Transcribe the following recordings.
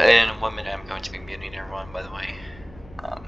In one minute, I'm going to be muting everyone, by the way. Um,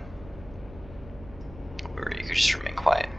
or you could just remain quiet.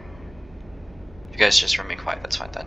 If you guys just remain quiet, that's fine then.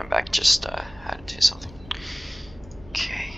I'm back, just uh, had to do something. Okay.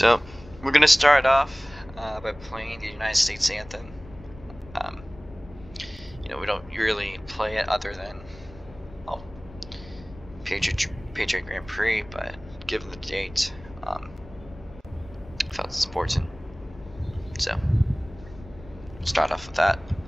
So, we're gonna start off uh, by playing the United States anthem. Um, you know, we don't really play it other than, well, Patriot, Patriot Grand Prix, but given the date, um, felt it's important. So, start off with that.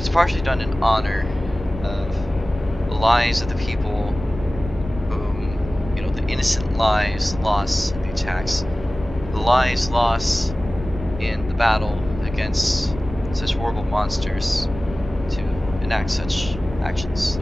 It's partially done in honor of the lives of the people whom, you know, the innocent lives lost in the attacks, the lives lost in the battle against such horrible monsters to enact such actions.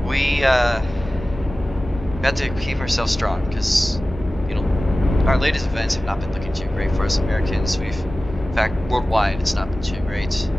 We uh, got to keep ourselves strong because, you know, our latest events have not been looking too great for us Americans. We've, fact, worldwide, it's not been too great.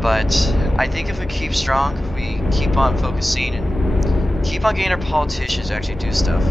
But I think if we keep strong, if we keep on focusing and keep on getting our politicians to actually do stuff,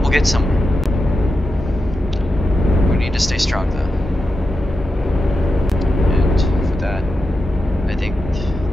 we'll get somewhere We need to stay strong though. And for that, I think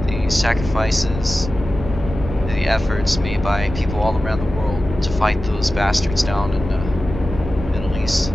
the sacrifices, the efforts made by people all around the world to fight those bastards down in the Middle East,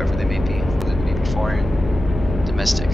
wherever they may be, whether they may be foreign, domestic.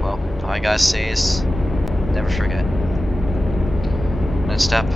Well, all I gotta say is, never forget. Next step,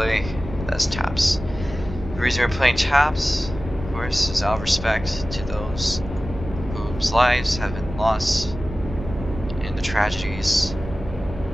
play. That's Taps. The reason we're playing Taps, of course, is out of respect to those whose lives have been lost in the tragedies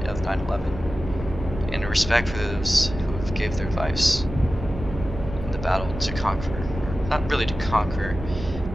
of 9/11, and a respect for those who have gave their lives in the battle to conquer, not really to conquer,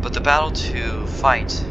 but the battle to fight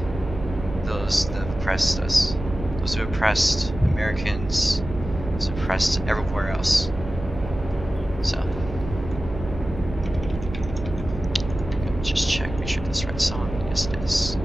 those that oppressed us, those who oppressed Americans, those oppressed everywhere else. So, just check, make sure that's the right song. Yes, it is.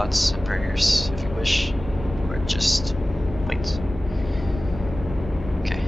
Thoughts and prayers if you wish, or just wait. Okay.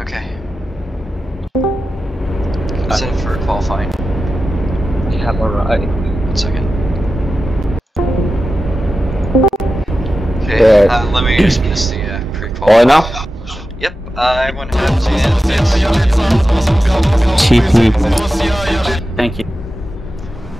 Okay. Set for qualifying. Yeah, alright. One second. Okay, uh, let me just miss the uh, pre-qual. All enough? Yep, uh, everyone end the pits. TP. Thank you.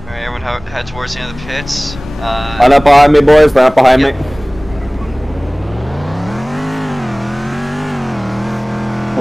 Alright, everyone head towards the end of the pits. Uh, Line up behind me, boys. Line up behind Yep. me.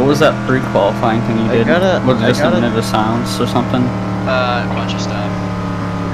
Was that pre-qualifying thing you I did? gotta- was it I just gotta- a minute of silence or something? uh, a bunch of stuff.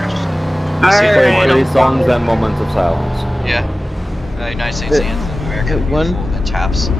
Bunch of stuff. Play three songs and moments of silence. Yeah. Uh, United States At- anthem, America at the one- Beautiful, taps.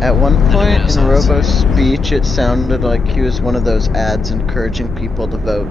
At one point in. Robo's speech, it sounded like he was one of those ads encouraging people to vote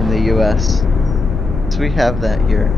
in the U.S. So we have that here.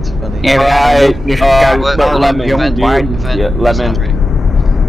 It's funny. Yeah, Right, we uh, gotta- What- but what- let me, event- do you- event yeah, let is not me, ready.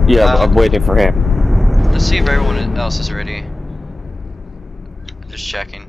Yeah, Uh, I'm waiting for him. Let's see if everyone else is ready. Just checking.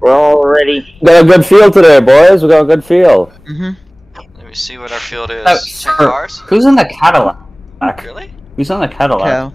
We're all ready. Got a good feel today, boys. We got a good feel. Mm-hmm. Let me see what our field is. Oh, Ten sir, cars? Who's in the Cadillac? Really? Who's in the Cadillac? Cow.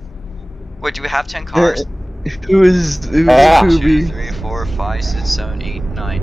Wait, do we have ten cars? Who is who is Ah. One, two, Kubi? three, four, five, six, seven, eight, nine.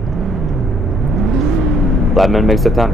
Lemon makes it ten.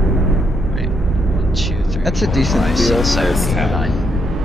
Wait, one, two, three, That's a four, decent five, field. six, seven, It's eight, ten. nine.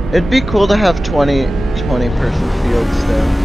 It'd be cool to have 20, 20 person fields though.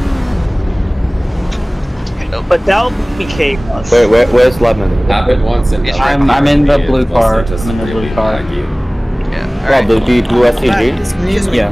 But that'll be chaos. Wait, where, where's Lemon? Happened once and It's I'm- I'm in the blue car. I'm in the blue car. Yeah. Well, Alright. the D blue STG. Yeah.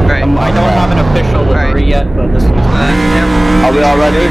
Alright. Um, I don't have an official livery Alright. yet, but this is Uh, yeah. Are we all ready? Yeah.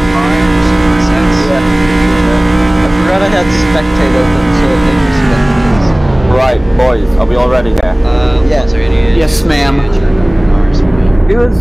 I forgot I had spectate open, so it made me spin the news. Right, boys. Are we all ready here? Uh, Yeah. Walter. Yes, ma'am. Cars, He was.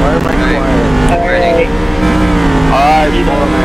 Why am I quiet? Ready? Alright, follow me.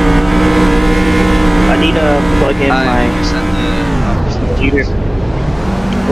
I need to plug in Uh, my the. computer.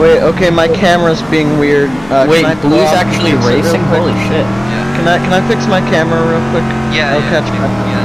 Wait, okay, my camera's being weird. Uh, Wait, can I Blue's actually fix it real racing? Holy shit. yeah. Can I can I fix my camera real quick? Yeah, I'll yeah, catch yeah, my. yeah,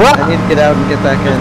What? I need to get out and get back in.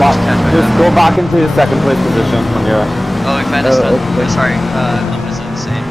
Well, just go back into your second place position when you're. yeah. Oh, if Vanna's Oh, not. okay. Sorry, uh, Lemon is the same.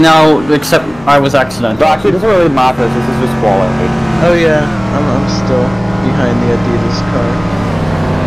No, except I was accidental. But actually, it doesn't really matter. This is just quality. Oh yeah, I'm I'm still behind the Adidas car.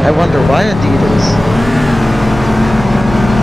I wonder why Adidas.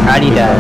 Daddy Dad.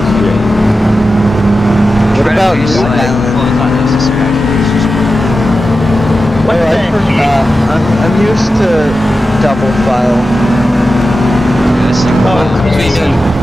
What Try to about be you, slight. Alan? Well, it's not necessary. actually. It's just- What Oh, I, uh, I'm, I'm used to double file. Yeah, this thing- Oh, wow.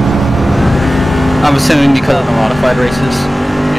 I'm assuming because of the modified races.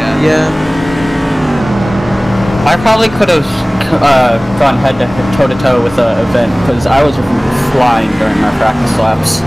Yeah. Yeah. I probably could have uh, gone head to toe to toe with the event because I was flying during my practice laps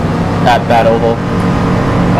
at that oval.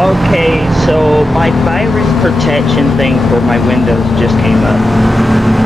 Okay, so my virus protection thing for my Windows just came up for some reason.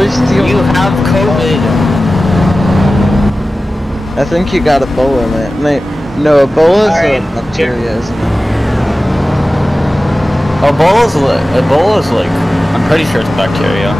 At least you. You have COVID. I think you got Ebola, man. Mate, no, Ebola's Alright, a bacteria, isn't it? Ebola's like Ebola's like I'm pretty sure it's a bacteria.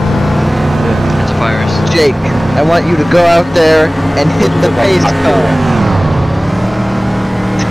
It's a virus. Jake, I want you to go out there and hit the pace car.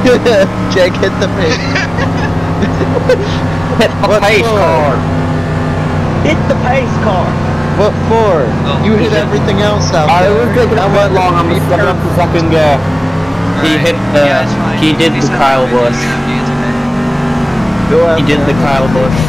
Jake, hit the pace. Hit the What pace car. Hit the pace car! What for? Oh, you hit everything else out I there. was taking I a want bit long. I'm you to be stepping up to perfect. second gear. He hit the- Yeah, he did the Kyle moving, Busch. he's empty, it's okay. He did the. Kyle Busch.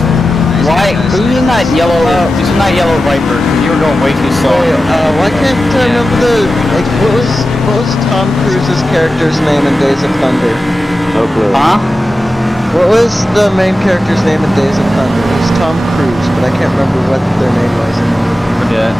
Why? Who's in that yellow? Uh, who's in that yellow Viper? You were going way too slow. Uh, why can't I Yeah. remember the like what was what was Tom Cruise's character's name in Days of Thunder? No clue. Huh? What was the main character's name in Days of Thunder? It was Tom Cruise, but I can't remember what their name was. Forget.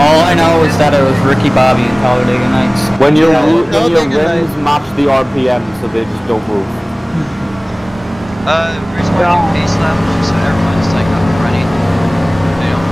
All I know is that it was Ricky Bobby and Talladega Nights. When your Yeah, when well, your Talladega rims Nights- match the RPM, so they just don't move. Uh, the reason why I do pace lap is just so everyone's like up and running.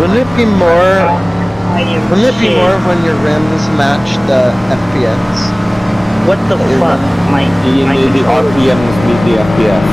Wouldn't like, it be more? I am Wouldn't it be more when your rims match the FPS? What the You're fuck? My, The, my the, the controller- RPMs meet the FPS.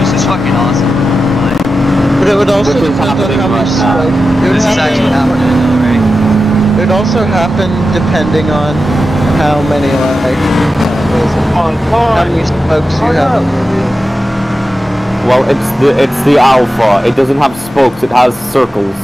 This is fucking awesome. But it would also Which is depend on happening how many right now. It would this is happen- actually happening, right? It would also happen depending on how many like what is it? on how many spokes you Oh, have no. on your wheel. Well, it's the it's the Alfa. It doesn't have spokes. It has circles.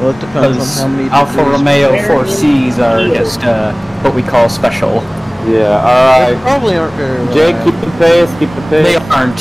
Well, it depends on how many. Alfa Romeo 4Cs are just uh, what we call special. Yeah. All They probably aren't very. Jake, keep the pace. Keep the pace. They aren't.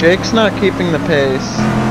Jake's not keeping the pace.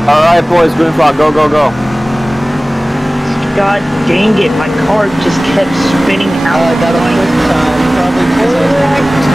All right, boys. Green flag. Go, go, go. God dang it, my car just kept spinning Oh, out. I got a quick time, probably because I was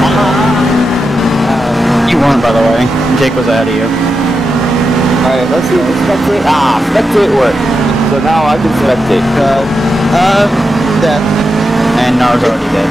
uh, You weren't, by the way. Jake was out of you. All right. Let's see. if Spectate. Ah, spectate work. So now I can spectate. God. Uh, death. And Nar's already dead.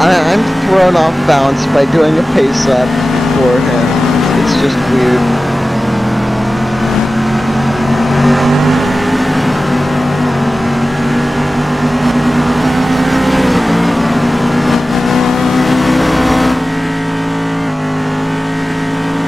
I, I'm thrown off balance by doing a pace up for him. It's just weird.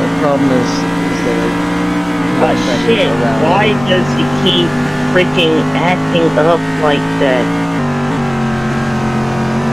The problem is, shit, why does he keep freaking acting up like that?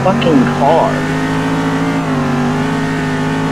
Fucking car.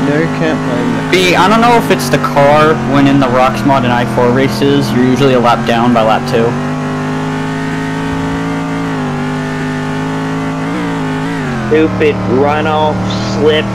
No, you can't blame me. B, I don't know if it's the car when in the Rocks Mod and I4 races, you're usually a lap down by lap 2. Stupid runoff slip.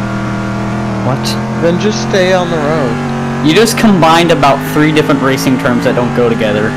What? Then just stay on the road. You just combined about three different racing terms that don't go together.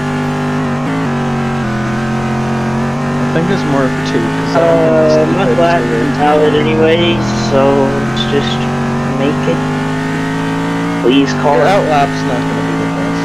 I think it's more of two. 'cause I don't Uh, think my it's the last pace valid anyway, so let's just make it. Please call car. Your outlap's not gonna be the best.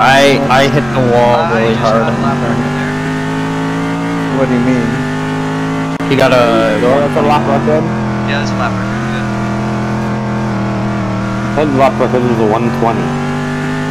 I I hit the wall I really hard. got lap on record there. What do you mean? He got a. So that's a lap record. Yeah, that's a lap record. Good. That lap record was a 120.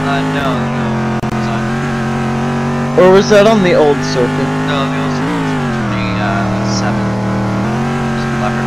Uh, no, no. It's. Or was that on the old circuit? No, the old circuit was 27. It's a lap.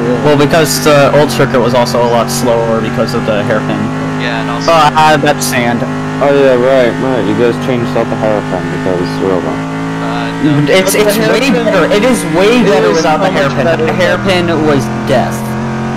Really? Well, because the old circuit was also a lot slower because of the hairpin. Yeah, and also. Ah, that's sand. Oh yeah, right, right. You guys changed out the hairpin because we're over. Uh, no. It's But it's way hairpin- better. It is way It better is without the hairpin. better The hairpin was death.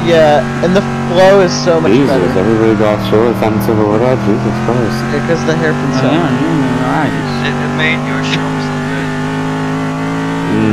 Yeah, and the flow is so much Jesus, better everybody got short offensive or whatever. Jesus Christ. because the hairpin Yeah, sound. yeah, nice. It, it made your shrooms look good.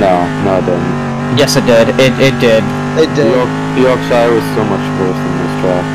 No, no, it didn't. Yes, it did. It it did. It did. York, Yorkshire was so much worse than this track.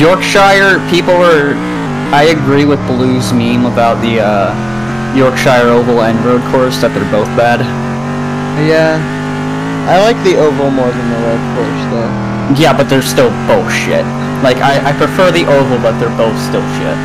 Yorkshire people were. I agree with Blue's meme about the uh, Yorkshire Oval and Road Course that they're both bad. Yeah. I like the oval more than the road course though. Yeah, but they're still both shit. Like I, I prefer the oval, but they're both still shit.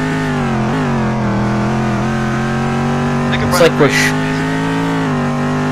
It's like a we're sh-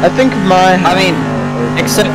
I think my I mean, Except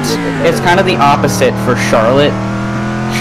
it's kind of the opposite for Charlotte.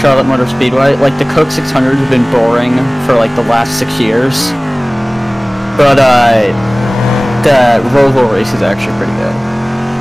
Charlotte Motor Speedway. Like the Coke 600 has been boring for like the last six years, but uh, the Roval race is actually pretty good.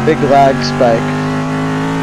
big lag spike.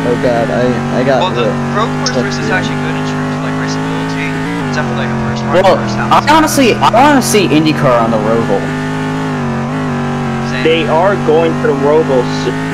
Oh god, I I got Well, the lit. road course race is actually good in terms of like raceability. Except for like a first run, Well, first I honestly, I want to see IndyCar on the Roval. They are going to the Roval,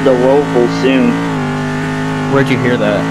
the Roval soon. Where'd you hear that?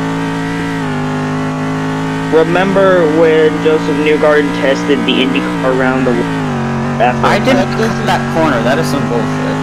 Remember when Josef Newgarden tested the IndyCar around the after I didn't That cut that corner. That is some bullshit.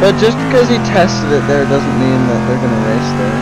But just because he tested it there doesn't mean that they're gonna race there.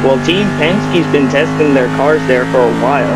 Well, Team Penske's been testing their cars there for a while.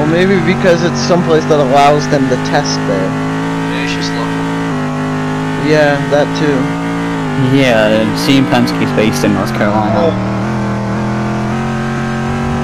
Well, maybe because it's someplace that allows them to test there. Maybe it's just local. Yeah, that too. Yeah, Team Penske's based in North Carolina. Oh.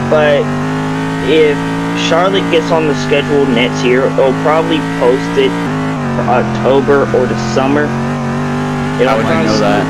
But if Charlotte gets on the schedule next year, it'll probably post it for October or the summer. How would you know that?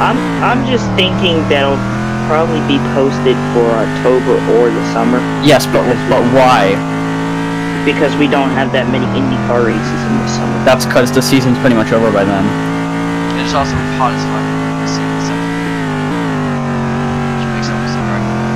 I'm I'm just thinking that'll probably be posted for October or the summer Yes, but but why? because we don't have that many IndyCar races in the summer. That's because the season's pretty much over by then. It's also hot as fuck this season, so. Which makes it almost.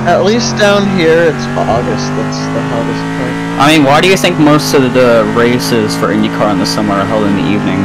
At least down here, it's August. That's the hottest part. I mean, why do you think most of the races for IndyCar in the summer are held in the evening?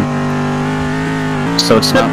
So it's not.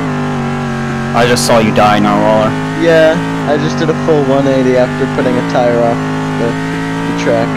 I just saw you die, Narwhaler. Yeah, I just did a full 180 after putting a tire off the, the track.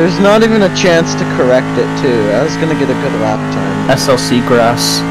There's not even a chance to correct it too. I was gonna get a good lap time. SLC grass.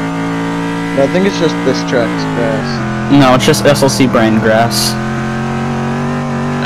But I think it's just this track's grass. No, it's just SLC brand grass.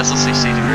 SLCC degree, though.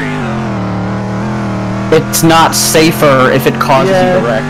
It's not safer if it causes you to wreck.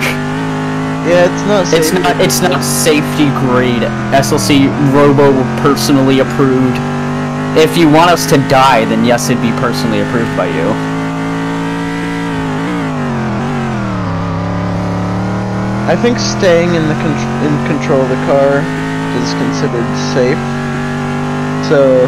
Yeah, it's not. It's safe. not. It's not safety grade. SLC Robo personally approved. If you want us to die, then yes, it'd be personally approved by you. I think staying in the con- in control of the car is considered safe. So,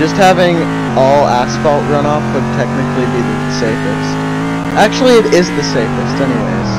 just having all asphalt runoff would technically be the safest. Actually, it is the safest, anyways.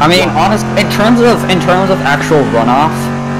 I mean, honest, in terms of in terms of actual runoff,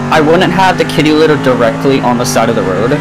I wouldn't have the kitty litter directly on the side of the road.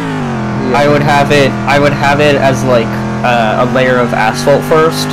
I would have it. I would have it as like uh, a layer of asphalt first,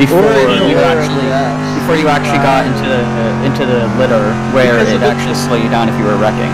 before Or even a you actually before you actually got into the uh, into the litter where Because it if it- actually slow you down if you were wrecking.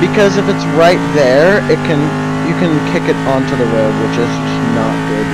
Because if it's right there, it can you can kick it onto the road, which is not good.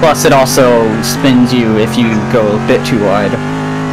Plus, it also spins you if you go a bit too wide,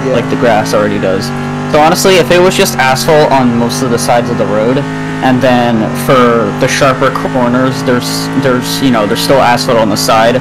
Yeah. like the grass already does. So honestly, if it was just asphalt on most of the sides of the road, and then for the sharper corners, there's there's you know there's still asphalt on the side,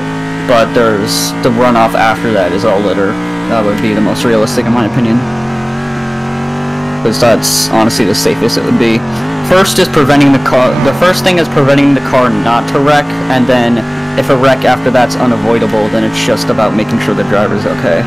but there's the runoff after that is all litter. That would be the most realistic in my opinion. Because that's honestly the safest it would be. First is preventing the car. The first thing is preventing the car not to wreck, and then if a wreck after that's unavoidable, then it's just about making sure the driver's okay.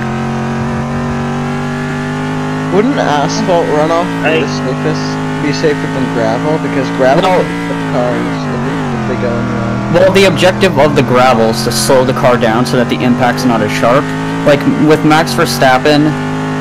Wouldn't asphalt runoff be the safest? Be safer than gravel because gravel No. can hit cars if, they go in wrong. Well, the objective of the gravel is to slow the car down so that the impact's not as sharp. Like with Max Verstappen,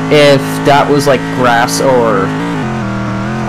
if that was like grass or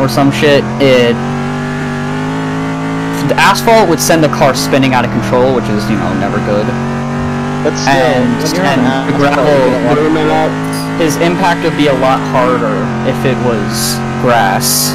or some shit, it the asphalt would send the car spinning out of control, which is you know never good. But still, And- when you're and the gravel- you get a lot of- Terminal. His impact would be a lot harder if it was grass.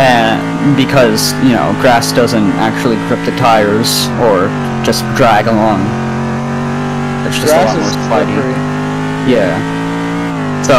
and because you know grass doesn't actually grip the tires or just drag along. It's just Grass a lot more slippery. Yeah. So,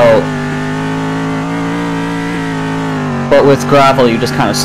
but with gravel, you just kind of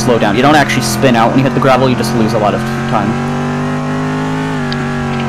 slow down. You don't actually spin out when you hit the gravel. You just lose a lot of time.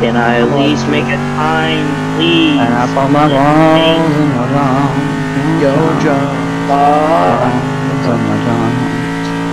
Can I at least make a time, please? And I put my balls in your arms. Yo, John.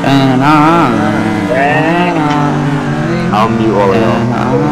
And I, I'll mute all of and y'all.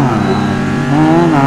I,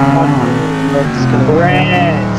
That's gonna Congrats.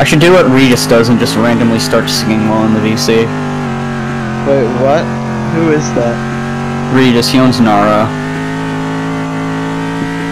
I should do what Regis does and just randomly start singing while in the VC. Wait, what? Who is that? Regis, he owns Nara.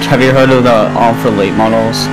Have you heard of the All for Late models?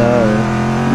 No.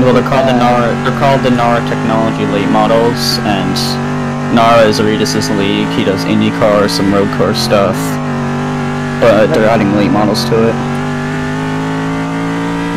Well, they're called the Nara. They're called the Nara Technology Late models, and Nara is Regis' league. He does IndyCar, some road car stuff, but they're adding late models to it.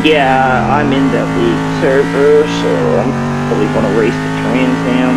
Yeah, I'm in that league server, so I'm probably gonna race the Trans Am.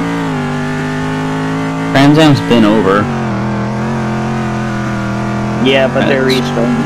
Trans Am's been over. Yeah, but they're restarting.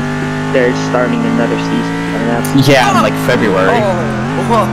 They're starting another season for that. Yeah, in like February. Oh,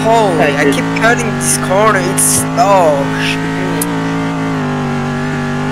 Holy, I keep cutting this corner. It's oh. sh-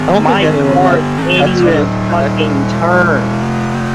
I don't My think anyone car like, can't that's even what- fucking turn.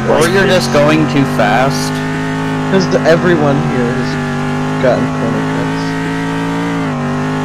Or you're just going too fast. Because everyone here has gotten corner cuts.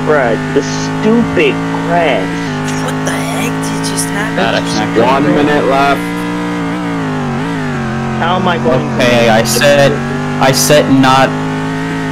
Bruh, the stupid grass. What the heck did just happen? Bad connection. One minute left. How am I going Okay, I said I said not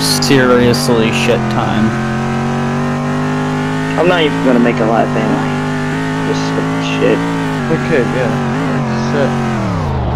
seriously shit time. I'm not even gonna make a lap, am I? Just shit. Okay, yeah. Set.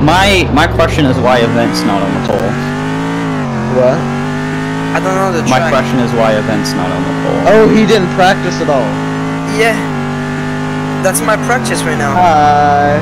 My my question is why events not on the poll. What? I don't know the My track. question is why events not on the poll. Oh, he didn't practice at all. Yeah. That's my practice right now. Hi.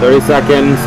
30 seconds.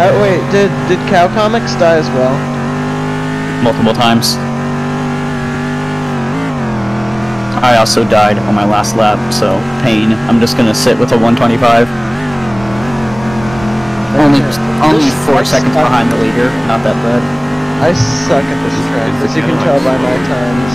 Oh, wait, did did Cow Comics die as well? multiple times. I also died on my last lap, so pain. I'm just gonna sit with a 125. Only only four seconds suck. behind the leader. Not that bad. I suck at this track, as you can tell by my times.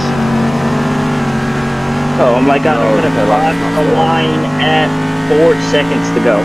Oh my god, Oh, I'm okay, gonna cross that's the not line at four seconds to go.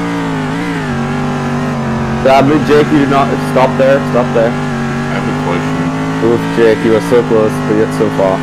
Sadly, Jake, you did not stop there. Stop there. I have a question. Oof, Jake, you were so close, but yet so far.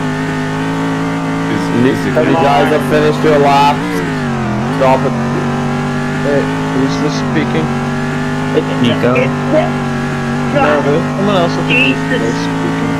Is, You is it you guys have finished your lap. Stop it. Wait, who's this speaking? Nico. No, someone else with the Jesus. voice speaking.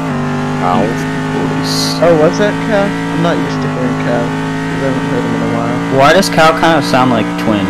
Ow. Police. Oh, what's that Cow? I'm not used to hearing Cow. 'cause I haven't heard him in a while. Why does Cow kind of sound like Twin?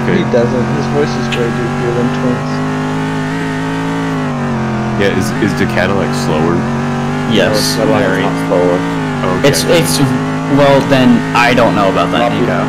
Okay. He doesn't. His voice is way deeper than Twins. Yeah. Is is the Cadillac slower? Yes, No, it's not- very. it's not slower. Okay. It's it's well then I don't know about that, Nico. Yeah.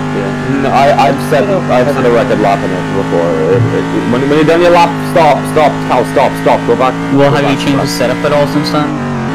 Mm, no, I, I've set I've set a record lap in it before. It, it, it- when, when you're done your lap, stop, stop, Cal, stop, stop, go back. Well, go have you back, changed the setup at all since then?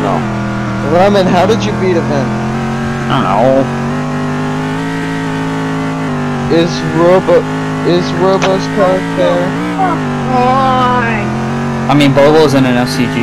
No. Ramen, how did you beat event? I don't know. Is Robo is Robo's car there? I mean, Bobo's in an SCG,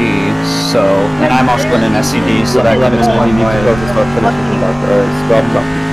so and I'm also in an SCD, so that Lemon, gives you one to go way. to start finishing that. Uh, stop, stop.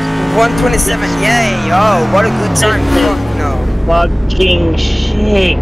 127. Yay! Oh, what a good time. Fuck no. Fucking shit.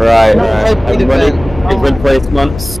Right, No, right. I beat Everybody, event. take replacements.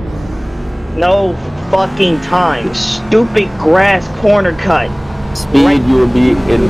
No fucking time. Stupid grass corner cut. Speed, Right. you will be in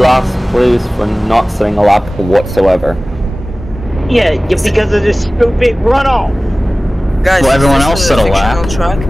last place for not setting a lap whatsoever. Yeah, yeah, because of this stupid runoff. Guys, Well, everyone this else a said a lap. fictional track?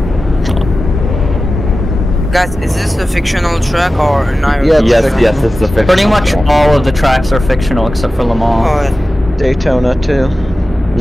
Guys, is this a fictional track or an Iron? Yeah, it's yes, fictional. yes, it's the fictional. Pretty much fictional. all of the tracks are fictional except for Le Mans. Oh, Daytona too.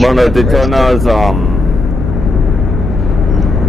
Well, no, Daytona is um.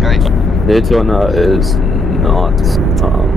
Alright. Daytona is not um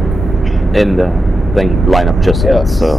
in the thing lineup just yet. Yes. So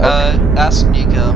Uh, ask Nico.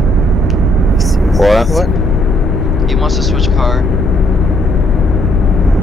What? What? He wants to switch car.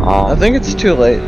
Oh. I think it's too late.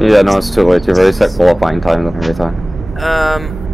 Yeah, no, it's too late. You've already set qualifying times and everything. Um.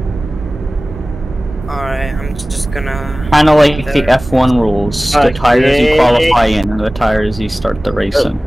Alright, I'm just gonna. Kind of like the F1 rules. The tires you qualify in, and the tires you start the race in.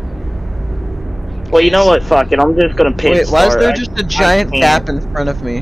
Well, you know what? Fuck it. I'm just gonna pit Wait, why is there I- just a giant can't. gap in front of me?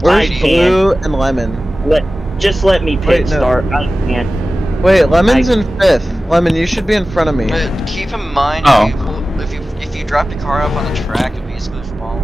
Where's blue and lemon? Let just let me pit Wait, no. start. I can't. Wait, lemon's I- in fifth. Lemon, you should be in front of me. But keep in mind, Oh. if, you pull, if you if you drop your car up on the track, it'll be a smooth fall.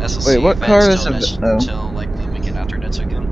SLC Wait, what events car is don't it? Oh. until like the weekend after next weekend.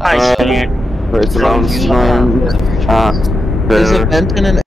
I Uh, can't. It's around Three time. Uh, Is there, it Benton and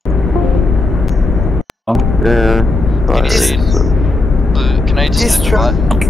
yeah. Can you but- see? Blue, can I just hit the truck. button?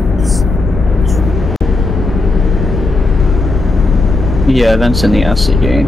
Yeah, that's in the SC game.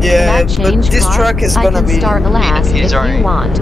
Yeah, That but this car, truck is I gonna can be. start last he's if already- you want.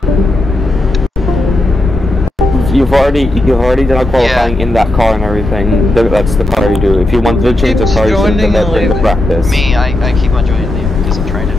You've already you've already done qualifying in that car and everything. That's the car you do. If you want to change the Keeps car, you should joining do that in the practice. Me, I, I keep on joining you because I'm trying to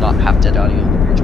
not have dead audio on the bridge.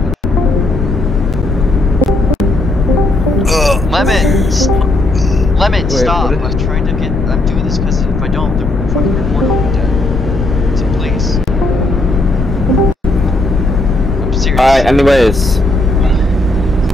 Ugh. Lemon, s- lemon, Wait, stop! I'm trying to get. I'm doing this because if I don't, the fucking recorder Alright, anyways.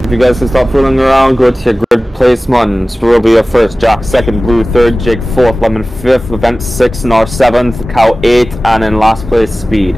If you guys can stop fooling around, go to your grid place placements. Will be your first, Jack second, Blue third, Jake fourth, Lemon fifth, Event sixth, Nor seventh, Cow eighth, and in last place, Speed.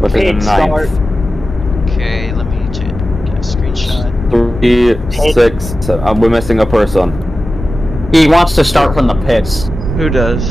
Which is Pit in start. ninth. Okay, let me ch- get a screenshot. Three, six, seven. Uh, we're missing a person. He wants to start from the pits. who does?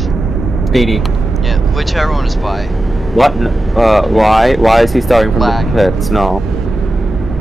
Speedy. Yeah, whichever one is by. What? Uh, why? Why is he starting from Lag. the pits? No.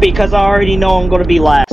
Because I already know I'm gonna be last.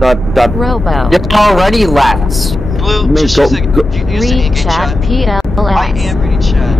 That, that, Robo. You're already last. Blue, Mate, just go- use the, go- use Read in-game chat chat. I am reading chat.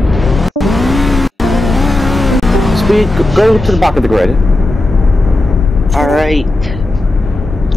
Speed, go- go to the back of the grid. Alright.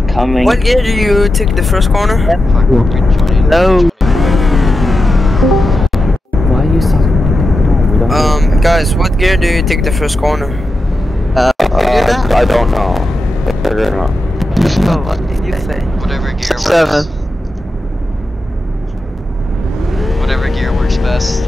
Coming. What gear do you take the first corner? Fuck. No. Um, guys, what gear do you take the first corner? Uh, Uh, I don't know. Figure it out. Oh, what did you say? Whatever gear works. Seven. Whatever gear works best.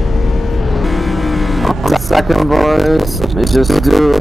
The second boys, let me just do.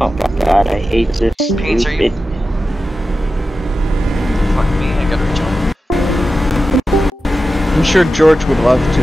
Oh my god, I hate this Paints, are you- I'm sure George would love to.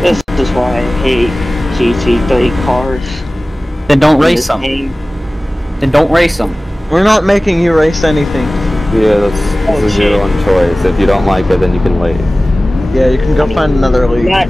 This is why I hate GT3 cars. Then don't in race them. game. Then don't race them. We're not making you race anything. Yeah, that's, Oh, this is your own choice. If you don't like it, then you can leave. Yeah, you can go find another league. Not,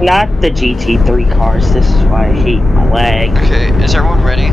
not the GT3 cars. This is why I hate lag. Okay, is everyone ready?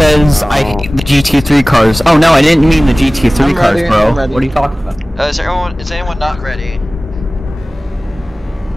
Says I hate the GT3 cars. Oh no, I didn't mean the GT3 I'm cars, ready, bro. I'm ready. What are you talking about? Uh, is everyone is anyone not ready?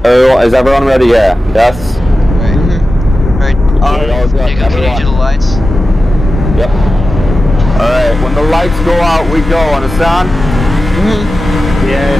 Oh, is everyone ready? Yeah. Yes. Alright. Mhm. Alright. Alright, all good. Nico, can you do the lights? Yep. Alright, when the lights go out, we go, understand? Mhm. Yes.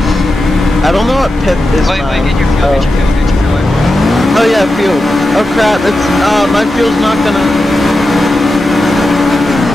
I don't know what pip is Wait, wait, now. get your fuel, oh. get your fuel, get your fuel. oh yeah, fuel. Oh crap, it's uh my fuel's not gonna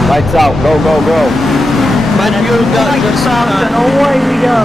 Lights out. Go, go, go. my fuel got just in time. away we go.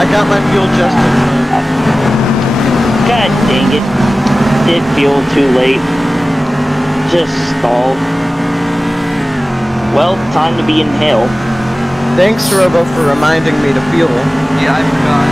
I got my fuel just in time. God dang it. Did fuel too late. Just stalled. Well, time to be in hell. Thanks Robo for reminding me to fuel. Yeah, I forgot.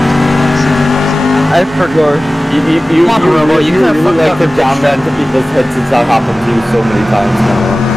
I forgot. You, you, you, Come on, you, Robo, you, you you can't really fuck like up to your jam that into people's heads since that happened to you so many times now.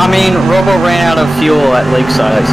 I mean, Robo ran out of fuel at Lakeside.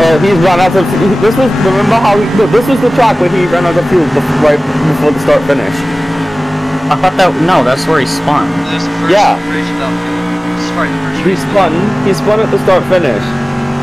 Oh, he's run out of. This was remember how he, no, this was the track where he ran out of fuel bef- right before the start finish. I thought that no, that's where he spun. This is the first Yeah. fuel. This is the first He race. spun. He spun at the start finish.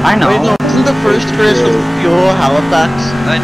I know. Wait, no, wasn't the first race with fuel Halifax? Uh,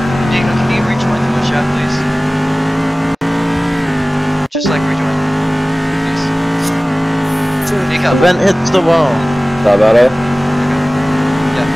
Nico. Event hits the wall. Is that better? Yeah.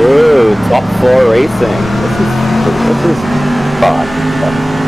Ooh, top four racing. This is this is fun.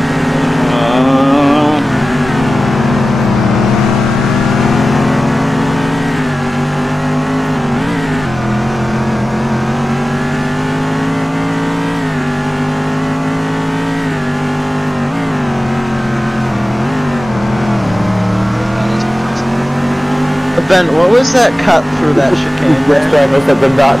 Ben, what was that cut through that chicane? Yes, there? drivers have been that.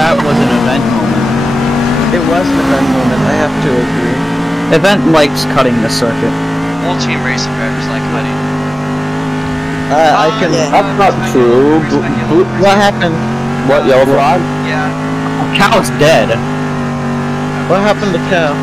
That was an event moment. It was an event moment, I have to agree. Event likes cutting the circuit. All team racing drivers like cutting. Uh, I Oh, can. yeah. That's not true. Bl- bl- What happened? what yellow flag? Yeah. Cow's dead. What happened to Cow?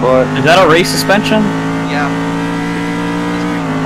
But Is that a race suspension? Yeah.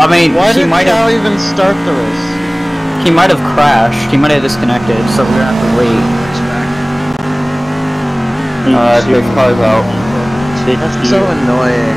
I mean, Why he did might Cal have even start the race? he might have crashed. He might have disconnected, so we're gonna have to wait. Race back. uh, this car's out. That's so annoying.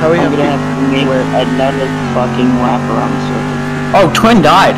How are we I'm gonna have to make wait. another fucking lap around the circle. Oh, Twin died.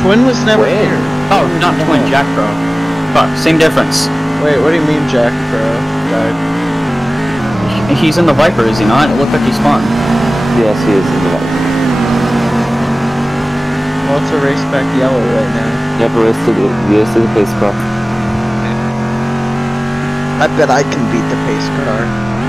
Twin was never When? here. Oh, not Twin, Jack Bro. Fuck, same difference. Wait, what do you mean Jack Pro died? He's in the Viper, is he not? It looked like he spawned. Yes, he is in the right. Well, it's a race back yellow right now. Yep, race to the race to the pace car. I bet I can beat the pace car.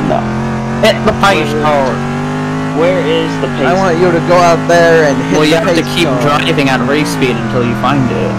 No. Hit the pace car. Where is the pace? I want you to go out there and hit the page. Well, you the have to keep car. driving at race speed until you find it.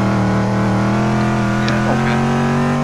Yeah. Okay.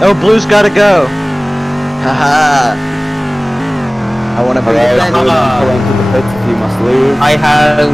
Oh, Blue's gotta go. Haha. I wanna be Alright, the so bench. Uh, pulling to the pits if you must leave. I have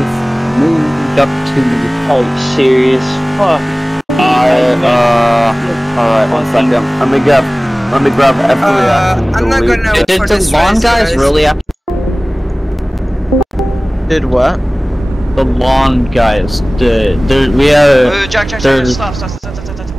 moved up to Oh, serious? Fuck. I, uh, alright, one second. Let me grab, let me grab F3 Uh, I'm not gonna Did, wait did for the this lawn guys really have Did what? the lawn guys? The, the we have. Wait, wait, Jack, Jack, Jack, there's- stop, stop, stop, stop, stop, stop.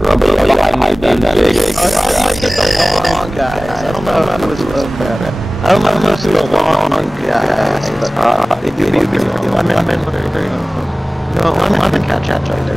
Rubber line, then big. Long guys. I don't know if it was okay. I don't know if it was the long guys, but Uh, you me lemon, lemon, no, lemon, lemon catch up right there.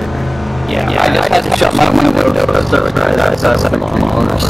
Yeah, I just had to shut my window there were guys outside the lawn mowers.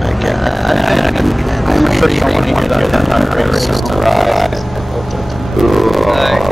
I can, I, I, I I'm sure someone wanted that entire race. Uh,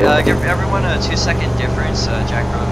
uh, give everyone a two second difference, uh, Jack Road.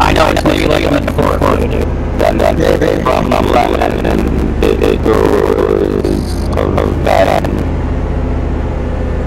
I know it's maybe like a metaphor for you, dude. Then, then, from the lemon, and it, it goes of that.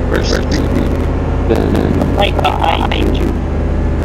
Where's Then, Right behind you.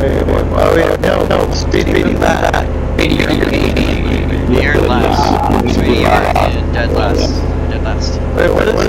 Oh, yeah, no, no, speeding back. You're last. Sweetie, you're in dead last. Dead last. Wait, what is this?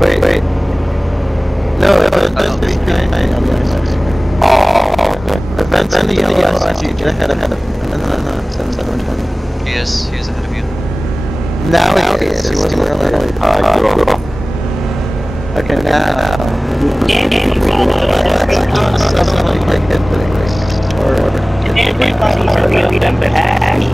Wait, wait. No, that's that's behind. Oh, Events in the yellow, I see you ahead of him. And then that's 720. He is, he is ahead of you. Now he is, he wasn't earlier. uh, go, go. Okay, now.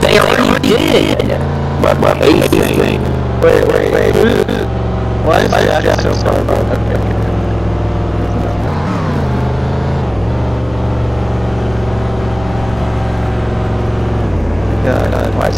They already did! But, but, anything. Wait, wait, wait. Why is Jack so far above? Okay,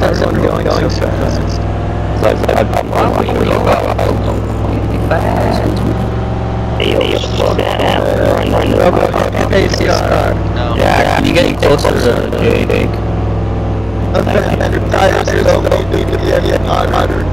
okay. God, everyone going, going so fast? Like, I, I, I, Okay, pace car. No. Yeah, can you get closer to Jake? Okay, tires are so low, yeah, yeah, 500.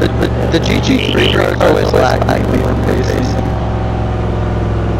The, the, the GT3 cars always lag me when pacing.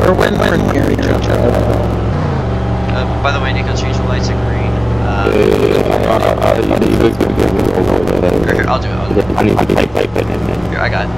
Or when we're near each other. Uh, by the way, Nico, change the lights to green. Uh, here, here, I'll do it. I'll do it. I need to type type it in there. Here, I got it.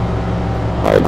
Alright.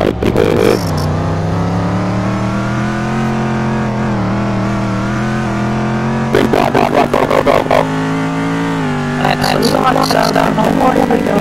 That's sound, no more to go.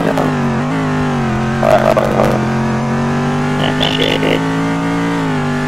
Alright, alright.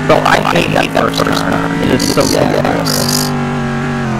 Bro, I hate that first turn. It is so dangerous.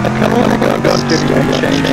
I kinda wanna go, go to the exchange.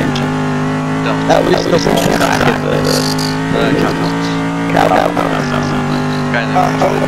Don't. At least the whole track of. Uh. Cow, cow,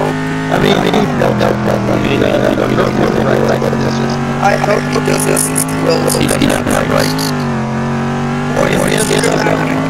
of. I mean, maybe they'll, they'll, they'll, you they'll, they'll, they'll, right, like this is. I hope he does this well. Or is it just a-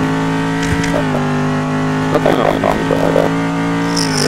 Nothing wrong that.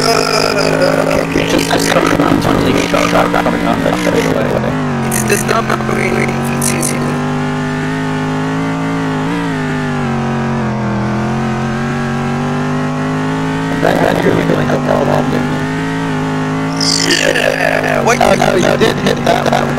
Uh, okay. Just coming on of sharp coming on that straightaway. It does not bring That, that you're like a wall Yeah. What Oh, no, you did hit that one.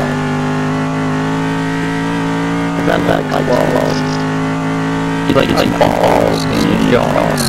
That, that, like, wall. He like, like balls in your jaws.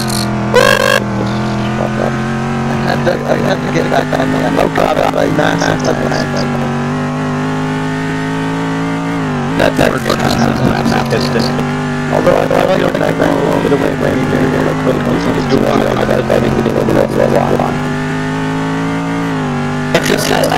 I had to, I had to get back on the low carbon, like, massive time. That never turns into a masochistic. Although I a little bit away from it, did a little bit of a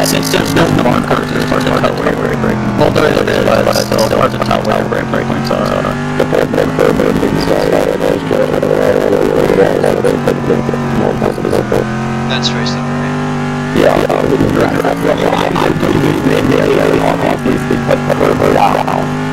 since there's no it's hard to tell where we're. Well, there is, but it's still hard to tell where breaking, so. That's very simple, right?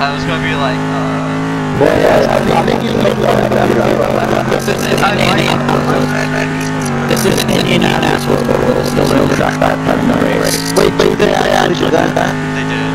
I was gonna be like, uh, This is an Indianapolis. But we'll still track that from the race. Wait, wait, they actually done that? they did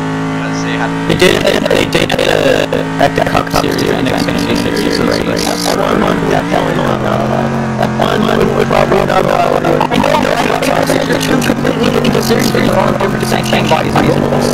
they did, they did uh, at the Cup Series and Xfinity Series race. That one, one, that one, that one would probably not, uh, I know, right? You're two completely different series, you're on different sanctioning bodies on these rules.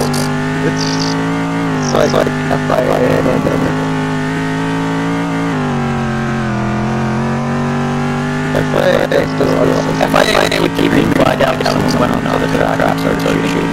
it's, like, like, FIA and, and, and, FIA, it's still, FIA would keep me quiet out, if someone went on other tracks or so you should.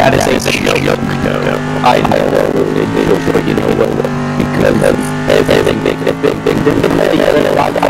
That is a joke. I know, you know, because everything big, big, big, big, big, big, big, a lot of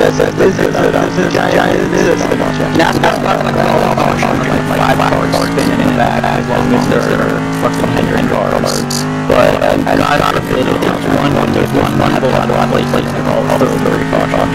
Yes, it is, it's a, it's a giant, it is a giant. NASCAR's not like all caution, five hours spinning in the back as long as there are fucking hundred cars. But God forbid if there's one, when there's one, one have a lot of places that call also very caution.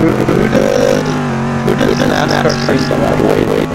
Who, does, who does the NASCAR system avoid?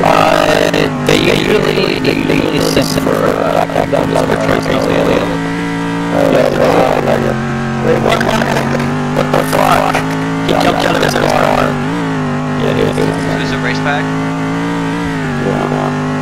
Uh, they usually, they usually send for, uh, for Chase Elliott. Wait, what? What the fuck? He jumped out of his car. Yeah, dude. Who's a race pack?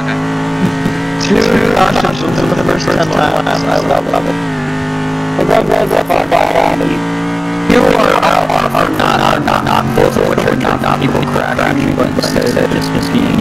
Okay. Two cautions in the first ten laps, I love, love it. You are, are, are, are not, are not, not, both of which are not, not people crashing, but instead just, just being,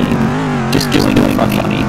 just doing funny.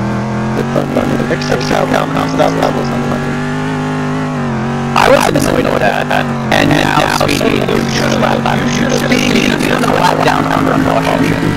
Except how comes that levels money. I was annoyed with that, and now, you should have, you should have, speaking, you should have lap down under caution.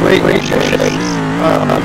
Wait, wait, wait, wait. Um, I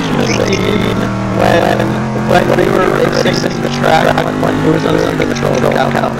when, when they were racing the track, when, it was under the control of Cal Cal.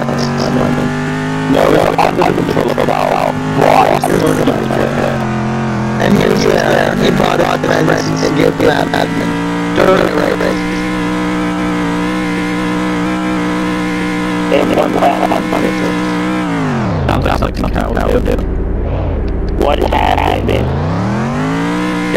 No, it was under the control of Cal. And he was there, he brought out the friends and gave that admin during the race. And one lap on Sounds like something I would do. What happened?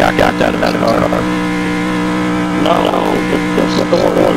Got, got out of that car. No, it's just the, the storm.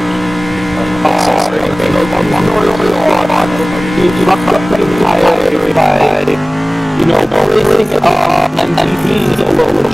You know, racing uh, MVPs over the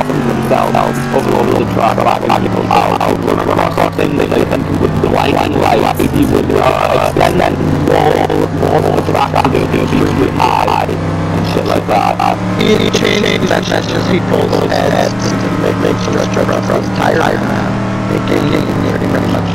from themselves over the like people out, run across something, they then with the and light, he would uh, extend that roll, roll the track, and do things really high, and like that. He he changed that message, he pulls his head to make, make sure that from, from tire around. It gave him pretty much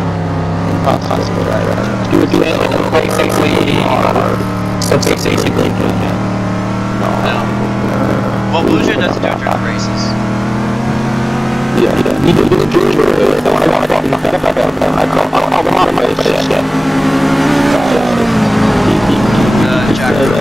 impossible to ride around. You would do it basically, so basically, No. Well, Bluesia doesn't do it during races. Yeah, yeah, he did the jury, I want to go, I call, I'll come out of my shit. Uh, Jack, Jack Rules Yeah, like, he said, like,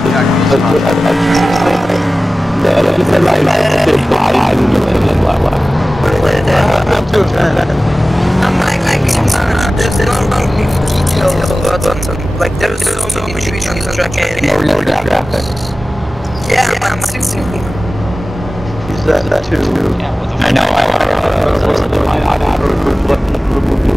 big five, and blah, blah. I'm too offended. I'm like, like, uh. Like, there's so many trees on the track and yeah, I'm super. He's that, that too. I know, I, I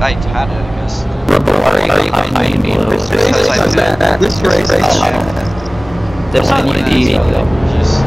had it, I guess. behind me. This race I is bad. This race is Oh. bad. There's Not one even in the that, so just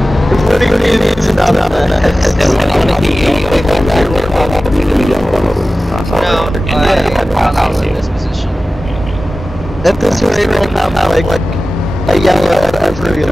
What do you mean it's not bad? no. I, I'm not in this position. At this rate, we'll have like a yellow every.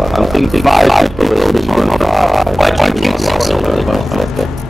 I'm thinking five people will be more uh, why why can't you also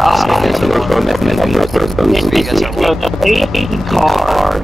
Ah, it's a work on that number of those You guys are So the waiting car.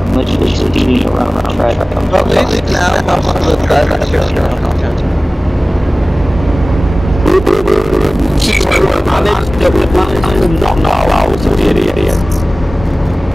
I'm literally speeding around the track. But lately now, most of the drivers are on content.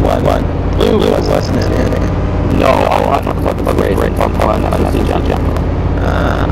What? What? Blue was less than an idiot. No, I'm about the grade right from one to the jump jump. Uh,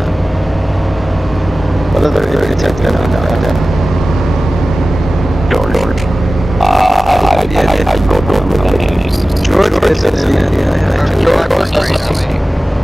what other idiots have been on content? George. Uh, I, I, I, I go go with the names. George was an idiot. George was green, how many?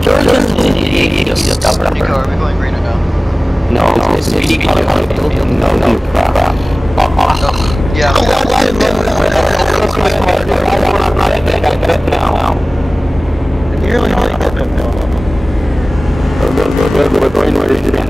George is an idiot, he just discovered Nico, are we going green or no? No, no, it's speedy color building. No, no, crap. Yeah, I'm What? going. now. You're really not getting no. We're. You.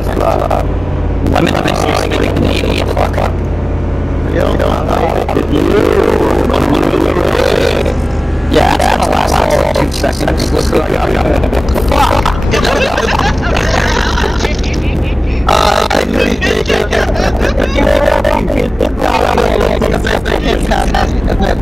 Yeah,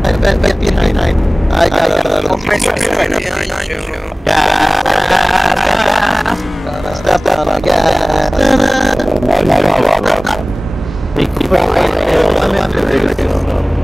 I bet, bet behind I, I got it. Step on the gas.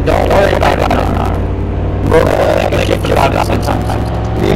Don't worry about it. Bro, I gotta get you out of sometimes. You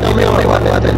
tell me only one weapon.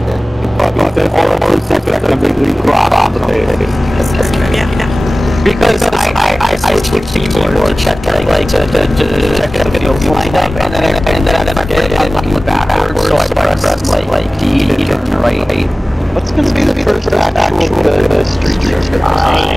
Because I, I, I, I switch keyboard to check like, to, to, to, check the video lined up and then I, and then I forget it and looking backwards so I press like like D turn right. What's gonna be the first actual good street? I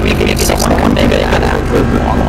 we we make someone one make it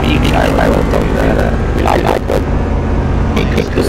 beach, I, I will tell you that. I. Because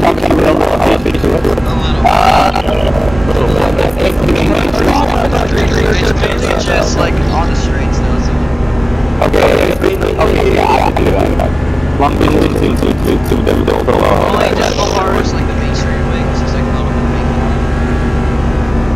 talking about a little bit to it. Just like on the streets. Okay, okay, yeah, I. Long beach to to to to to the the Well, like uh, just like the main street way, 'cause there's like a little bit of making on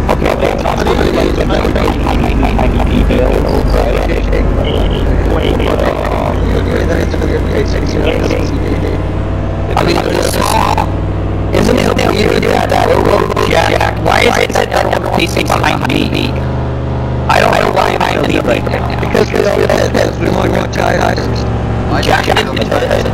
Okay, okay, I Details, right? I mean, isn't it weird that that road jack? Why is it that everyone facing behind me? I don't know why I'm behind me right now. Because we all had heads, we only got tires. Why do you Jack keep is going the to head.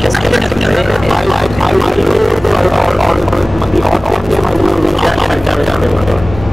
Just get it the head. I like I like on on on the on on the They're like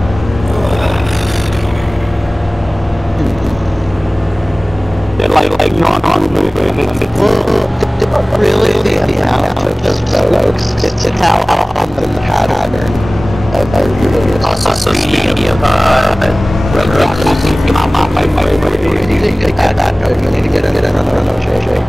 like not on moving. Really, the amount of those folks, it's out on the pattern of a really Also, so media of uh, Red Rock You need to get that up, you need to get it in another shake.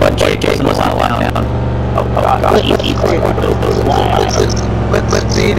but JJ was not allowed down. Oh, oh, gosh, he's he's like one of those Let's, lines. let's, let's see, uh,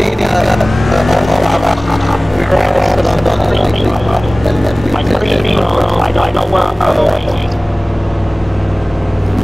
we were all set on done early, and then we My did green it. road, I don't know where I'm going.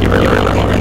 You really, really want to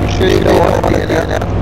You sure you don't want to be in there now?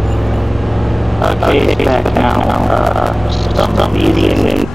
Okay, it's back now. Uh, some, some easy and then.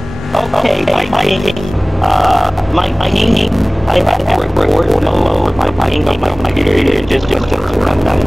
Okay, my, my king, uh, my, my king, I have to record no, my, my king, my, my computer, just, just, just run down.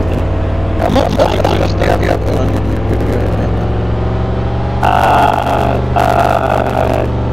How much time do you have you on your computer right now? Uh, uh,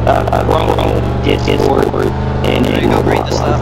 uh, Chrome, Discord, and, There you go, read this stuff.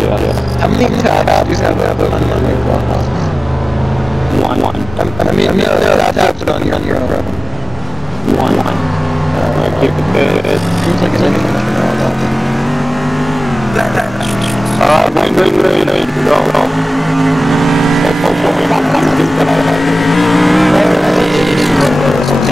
Yeah, yeah. How many tabs do you have open on your phone? one, one, I mean, no, no, tabs on your, on your phone. one, one. Keep it. Seems like it's like an Uh, wait, wait, wait, wait, no, no.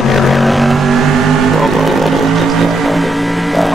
there's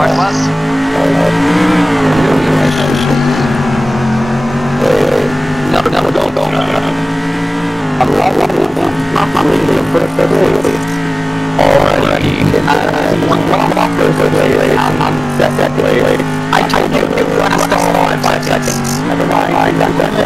Mark Plus. No, no, no, no, no. I'm not running them. I'm leaving for the February. Already. I'm one off for February. I'm on set that day. I told you it would last us all in five seconds. Never mind. I'm not going to.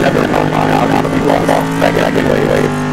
Never mind. I'm not going to be long off. Back in the way.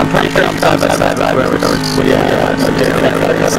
I'm pretty sure I'm done by that. Yeah, yeah,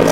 yeah.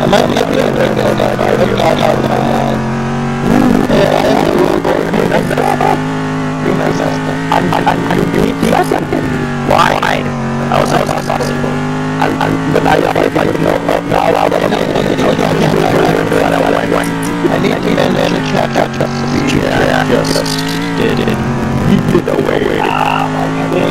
I might be able to go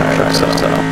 don't know ah.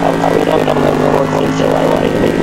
That's why I That's the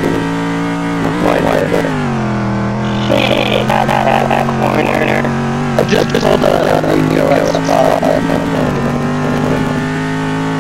It's hybrid. Oh, I didn't do anything.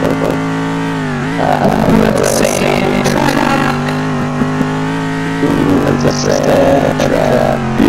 No, we're taking on the sand. I, I, I didn't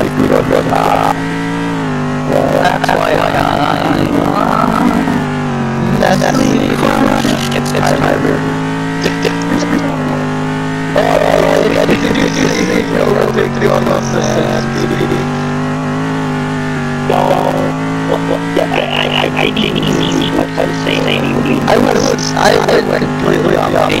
see what I was saying. I was, I went completely off the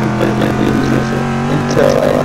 completely lose it until I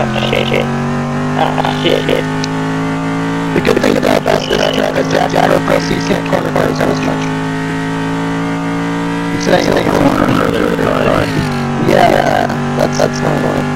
Ah, shit. The good thing about that is that Jack Press, you can't corner cars as much. It's saying Yeah, that's, that's my point.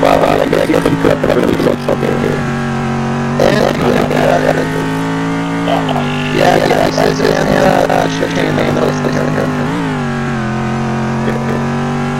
Wow, I guess you can put up really close okay. And, yeah, yeah, yeah, it says it, and, uh, chicane and those things are here.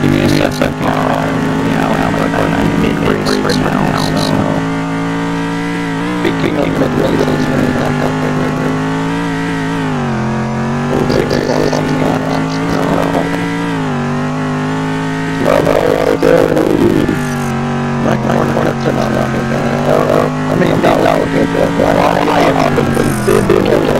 Give me a second. Yeah, well, I'm going race right now, so. Speaking of mid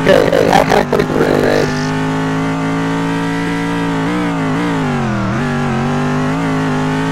Okay, I'm to put a grid race.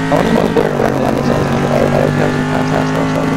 I want to know where we're going to go. I don't have any contacts on phone.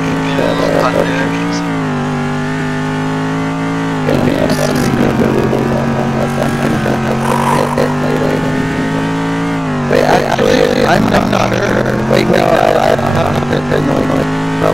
Wait, actually, I'm not sure. Wait, no, I, I, I don't know if they're going to... I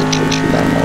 the church rather.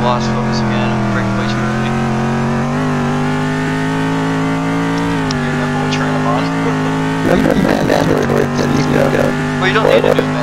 Lost focus again on breakaway traffic. Remember we'll on. Remember man that hurt that you. Well, you don't need to do that.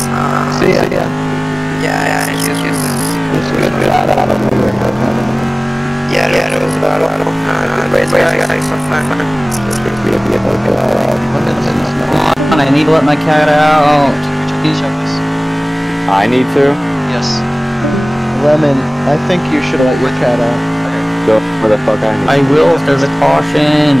Think you should let your cat out. Uh, go where the fuck I need. I will if there's a caution.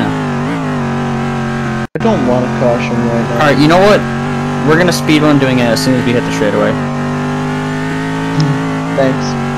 I don't want a caution right now. Alright, you know what? We're gonna speed run doing it as soon as we hit the straightaway. Thanks.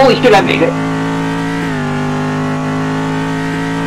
Holy shit, I made it.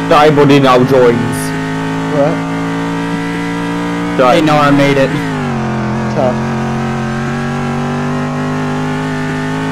Die buddy now joins. What? Die. Hey, no, I made it. Tough.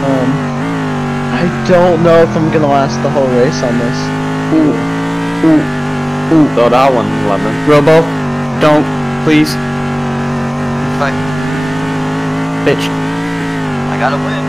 Um, I don't know if I'm gonna last the whole race on this. Ooh. So that one, lemon. Robo, don't, please, Bye. bitch. I gotta win.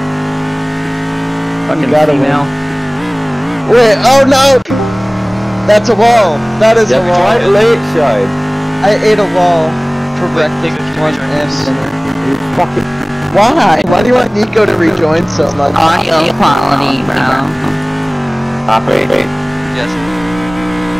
Fucking gotta female. Wait, oh no! That's a wall! That is Yeah, a wall! quite late, Shide. I ate a wall for Wait, breakfast, Nico, can you and dinner. You fucking. Why? Why do you want Nico to rejoin so much? Audio quality, bro. Happy. Yes.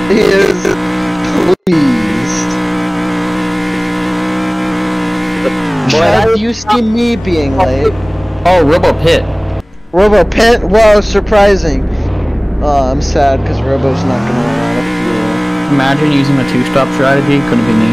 He is pleased. Chad, you see me being late. Oh, Robo Pit. Robo Pent, whoa, surprising. Oh, I'm sad because Robo's not gonna run out of fuel. Imagine using a two-stop strategy. Couldn't be me.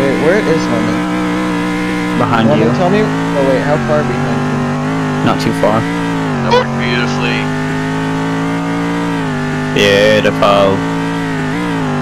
Wait, where is Lemon? Behind Lemon, you. tell me. Oh wait, how far behind you? Not too far. That worked beautifully. Beautiful.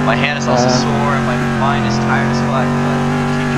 My hand is also Uh. sore and my mind is tired as fuck, but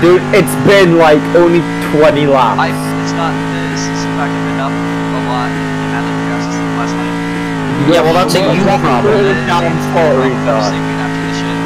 Dude, it's been like only 20 laps. I, it's not this. It's the fact I've been up a lot and had the gas since last night. Yeah, well, that's a you problem. Really down spot I'm retard. sleeping after this shit.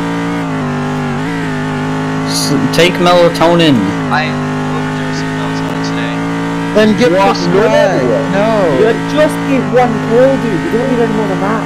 S- take melatonin. I overdosed of melatonin today. Then get What? prescribed. No. You just need one pill, dude. You don't need any more than that.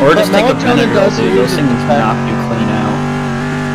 Or But just take a melatonin Benadryl, does dude. lose Those things its effect. knock you clean out.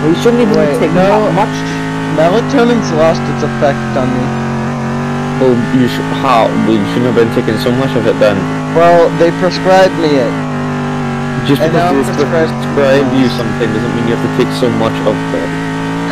Well, you shouldn't even Wait, take no. that much. Melatonin's lost its effect on me. Well, you should. How? Well, you shouldn't have been taking so much of it then. Well, they prescribed me it. Just And because now they prescribed- prescribe you something doesn't mean you have to take so much of it.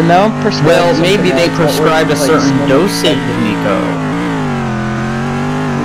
And now I'm prescribed Well, maybe they else that works prescribed a certain slim- dosage, Nico.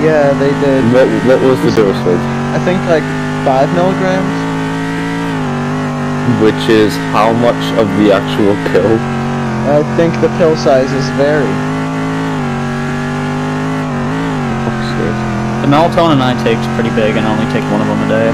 Yeah, they did. What, what was the dosage? I think like five milligrams. Which is how much of the actual pill? I think the pill sizes vary. Fuck's sake. The melatonin I take is pretty big, and I only take one of them a day.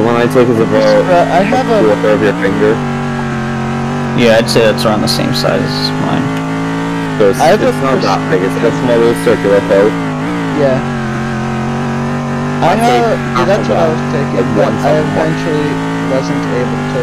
The one I take is about Uh, I have a quarter of your finger. Yeah, I'd say that's around the same size as mine. So it's, I have a it's not that big. It's a small little circular pill. yeah. I I have yeah, that's what I was taking, like but once I a month. eventually wasn't able to.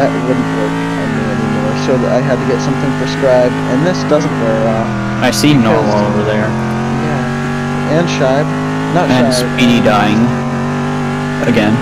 That wouldn't work on me anymore, so that I had to get something prescribed, and this doesn't wear off. I see normal Because- over there. And Shive. Not And Shive. Speedy dying. Again.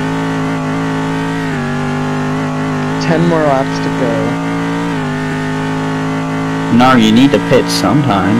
Ten more laps to go. Nar, you need to pit sometime.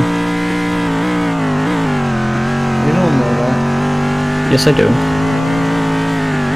You don't know that. Yes, I do.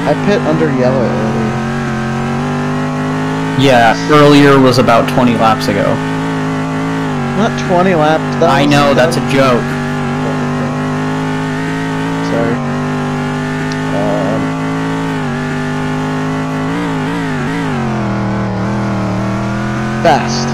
I pit under yellow earlier. Yeah, earlier was about 20 laps ago. Not 20 laps. That I know, that that's a joke. Sorry. Um, fast.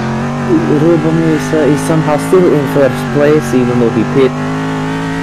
Ruben is, uh, is somehow still in first place even though he pit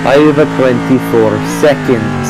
over 24 seconds.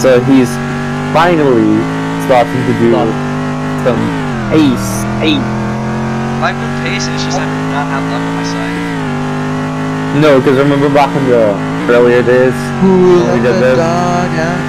So he's finally starting to do some pace. Hey, I've been pacing, it's just I do not have luck on my side. no, because remember back in the earlier days, Who we let did this? dog out?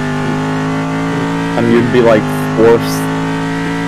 and you'd be like fourth,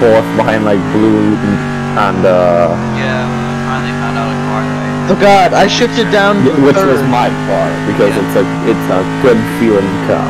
fourth behind like blue and uh, Yeah, finally found out a car that I... Oh god, I shifted down to which was my car because Yeah. it's a it's a good feeling car.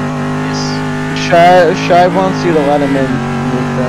Yes. Shy, Shy wants you to let him in, Nika.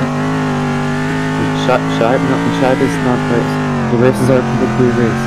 Which Shut, Shibe, no, Shibe is not race. The races are completely race.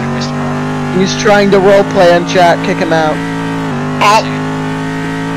Get race. He's trying to roleplay on chat. Kick him out. Ow!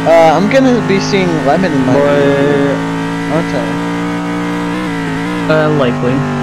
Uh, I'm gonna be seeing Lemon in my Boy, aren't Uh, likely.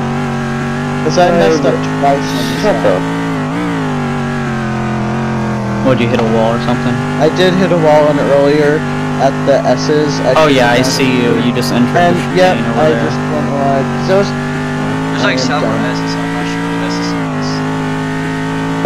Because I messed up but- twice on this shut lap. up. Would you hit a wall or something? I did hit a wall on earlier at the S's. I Oh should've yeah, I see you. You just entered And the yep, over I there. just went wide. 'Cause I was There's like I am several done. S's, I'm not sure what S's it is.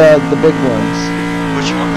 the the big ones. Which one?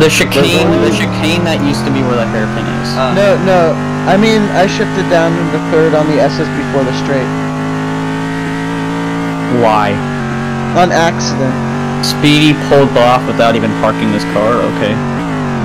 The chicane, the chicane that used to be where the hairpin is. Uh, No, no. I mean, I shifted down into third on the S's before the straight Why? on accident. Speedy pulled off without even parking his car. Okay.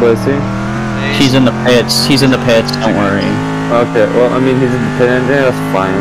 But see? Ace. He's in the pits. He's in the pits. Don't worry. Okay, well, I mean, he's independent, yeah, that's fine.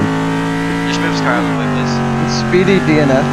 Just move his car out of the way, please. Speedy DNF.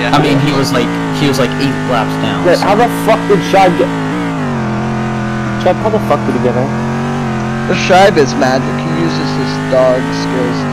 Yeah. I mean, he was like he was like eight laps down. Wait, so- how the fuck did Shibe get... Shibe, how the fuck did he get out? The Shibe is magic. He uses his dog skills.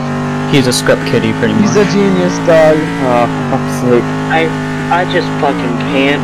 He's a script kiddie, pretty much. He's a genius dog. Oh, fuck's sake. I I just fucking can't.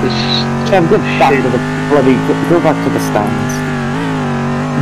This Shibe, get back to the bloody... Go, go back to the stands.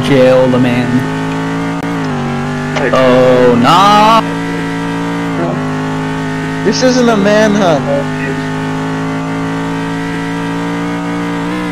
Jail the man. Oh nah. This isn't a manhunt.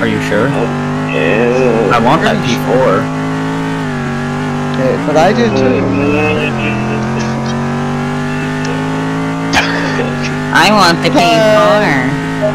Are you sure? Oh, yeah. I want that P4. Okay, but I do too. I want the P4. Uh,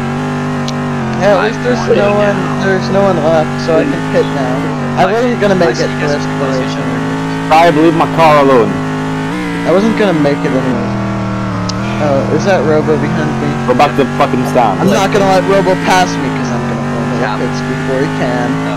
yeah, at least there's no one. There's no one left, so I can pit now. I wasn't gonna make it You guys for are close to each exploration. other. Shibe, leave my car alone. I wasn't gonna make it anyway. Oh, is that Robo behind me? Go back to the fucking stands. I'm not gonna let Robo pass me because I'm gonna fall into the Yeah. pits before he can. No.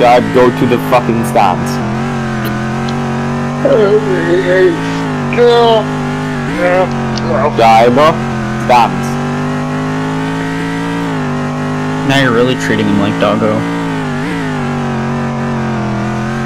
Shibe, go to the fucking stands. Shibe, stands. Now you're really treating him like doggo.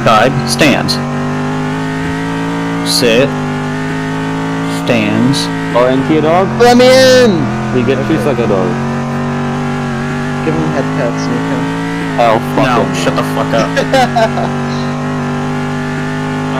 Guide, stands. Sit. Stands. Orienteer dog? Let me in! You get treats like a dog. Give him head pats, Nico. Hell, fuck No, him. shut the fuck up.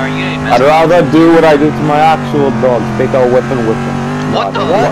Alright, you need I'd rather do what I do to my actual dog. Take a whip and whip him. What the? What?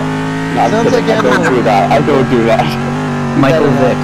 No, I'm Sounds kidding. like I don't animal. do that. I don't do that. Michael Vick.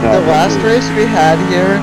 No, the don't last do race we had here,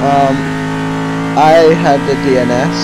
um, I had the DNS,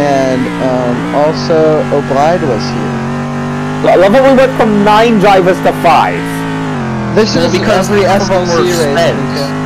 and um, also O'Brien was here. I love it we went from nine drivers to five. This is because every half of them SLC were race.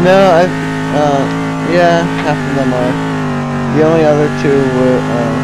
Speds. Nico. No, I, uh, yeah, half of them are. The only other two were, uh,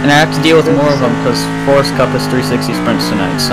And I have to deal with more of them because Forest Cup is 360 sprints tonight, so.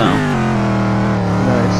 nice.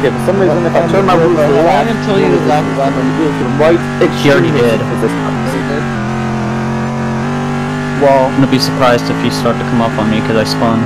Yeah, for some reason, if I turn my Robo, roof how long left, until you move left it Lemon? to the right, He already did. extreme is this Very cup. Well, I'm gonna be surprised if you start to come up on me because I spun.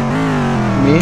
me,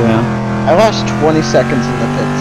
Yeah. I lost 20 seconds in the pits.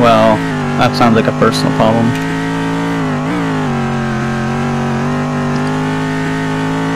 Well, that sounds like a personal problem.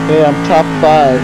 Hey, I'm top five.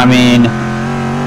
I mean,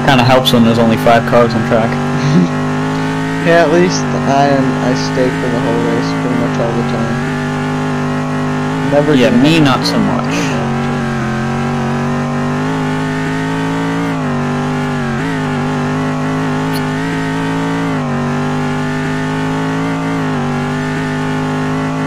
kind of helps when there's only five cars on track. Yeah, at least I am. I stay for the whole race pretty much all the time. Never. Yeah, me not so much.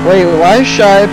Wait, why is Shibe?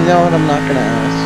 You know what? I'm not gonna ask.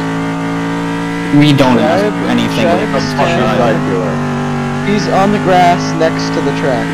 We don't Should ask I- anything should I with just fucking stand He's on the grass next to the track,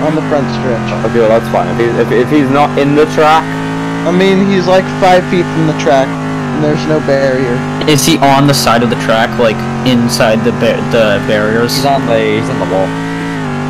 on the front stretch. Okay, well, that's fine. If, he, if, if he's not in the track, I mean, he's like five feet from the track, and there's no barrier. Is he on the side of the track, like inside the ba- the barriers? he's on the he's on the wall.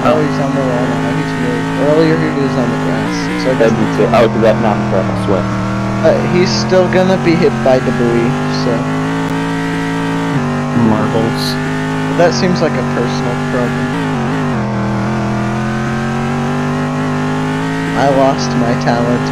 Oh, he's on the wall now. He's moved. Earlier he was on the grass. So I guess that's it. Oh, that not crap, I well. Uh, he's still gonna be hit by debris, so... Marbles. That seems like a personal problem. I lost my talent.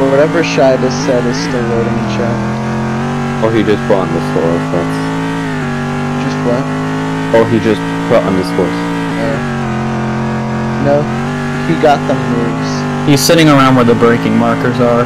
But whatever Shida said is still loading the chat. Oh, he just put underscore. That's. Just what? Oh, he just put underscores. Uh, no, he got them moves. He's sitting around where the braking markers are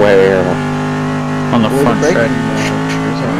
Where? on the Where front the tread. braking markers are.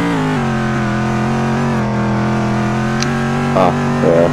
Ah, yeah.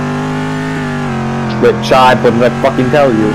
Wait, Chad, what did I fucking tell you?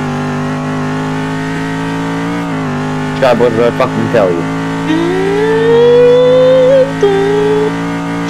Chad, what did I fucking tell you?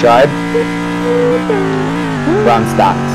Chad? Brown stocks.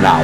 Now.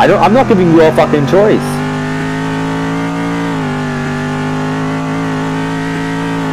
I don't. I'm not giving you a fucking choice.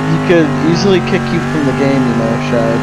He could easily kick you from the game, you know, Shad.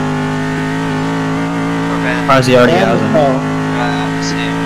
Or bad. How's he already And- has him? oh, Uh, this game.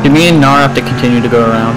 Do me and Nar have to continue to go around?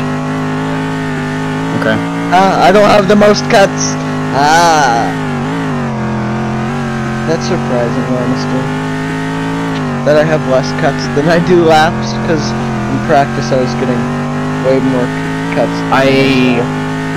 Okay. ah, I don't have the most cuts. Ah. That's surprising, honestly. That I have less cuts than I do laps, because in practice I was getting way more cuts. I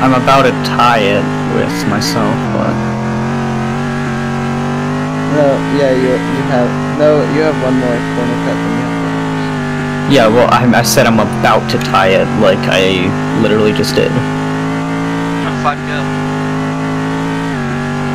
I'm about to tie it with myself, but No, yeah, you you have no, you have one more corner cut than laps. Yeah, well I, I said I'm about to tie it like I literally just did. Five go.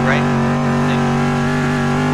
Right?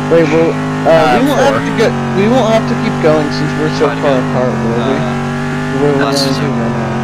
Wait, well, uh, Uh, we won't four. have to go. We won't have to keep going since we're so Fine, far good. apart, will we? Uh, We're no, only it's just- do one lap.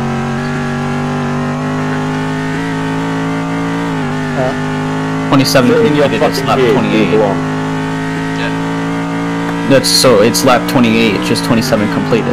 Huh? 27 Sit completed, it's fucking lap 28. belong. That's so it's lap 28, just 27 completed.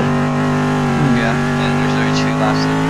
yeah, and there's only two laps left.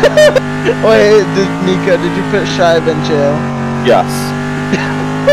Wait, did, Nico, did you put Shive in jail? Yes.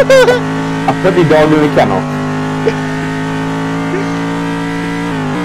I put the dog in the kennel.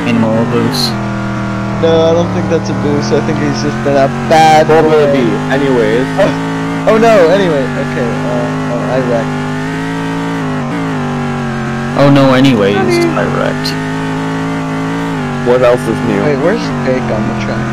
Animal abuse. No, I don't think that's a boost. I think he's just been a bad Probably. boy. Anyways. Oh no, anyway, okay, uh, oh, I wrecked. Oh no, anyways, I wrecked. What else is new? Wait, where's Jake on the track?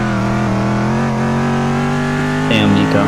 Damn, Nico.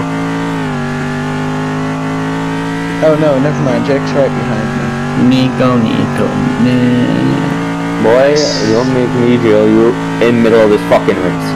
Oh no, never mind, Jake's right behind me. Nico, Nico, nah. Boy, you'll make me jail you in the middle of this fucking race.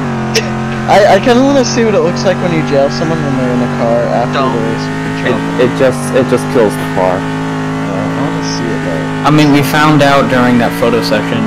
I, I kinda wanna see what it looks like when you jail someone when they're in a car after Don't. the race It, it just it just kills the car. Uh, I wanna see it though. I mean, we found out during that photo session.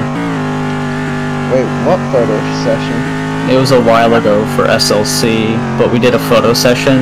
Wait, what photo session? It was a while ago for SLC, but we did a photo session,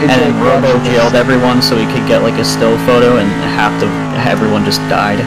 Hey, and Jake, Robo jailed everyone so we could get like a still photo, and half the everyone just died.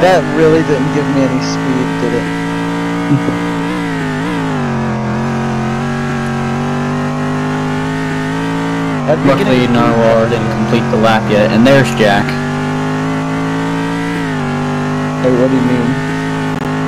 That really didn't give me any speed, did it? Luckily, Narwhal didn't complete the lap yet, and there's Jack. Hey, what do you mean?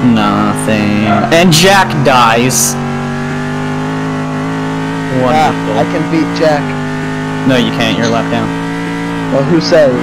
Nothing. And Jack dies. Ah, I can beat Jack. No, you can't. You're left lap down. Well, who says?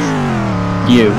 You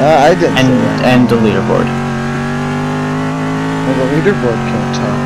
Uh, I didn't and say that. and the leaderboard. Well, the leaderboard can't talk.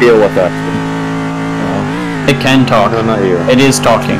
Deal with it. It can talk. No, not you. It is talking.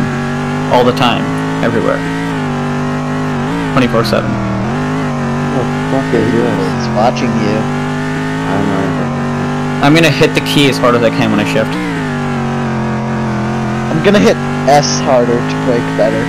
All the time. Everywhere. 24 7. What the fuck is this? It's watching you. I don't know. I'm gonna hit the key as hard as I can when I shift. I'm gonna hit S harder to brake better.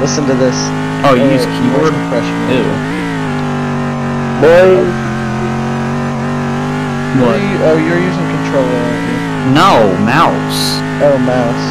Listen to this. Oh, you use keyboard? compression. Ew. Boys, What What? are you, oh, you're using controller, aren't you? No, mouse. Oh, mouse.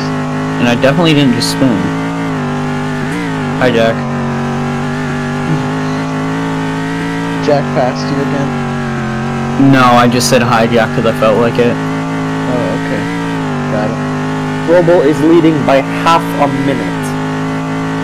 And I definitely didn't just spoon. Hi, Jack. Jack passed you again? No, I just said hi, Jack, because I felt like it. Oh, okay. Got it. Robo is leading by half a minute.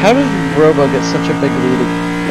How did Robo get such a big lead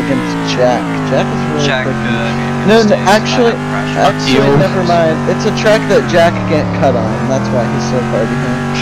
against Jack. Jack is really Jack, uh, quick. made No, no, actually- I have crash Actually, Deal. never mind. It's a track that Jack can't cut on. That's why he's so far behind.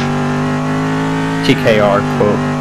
TKR quote.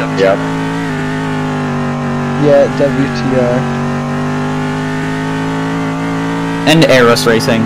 Uh, Yep. Yeah, WTR. And Eros Racing.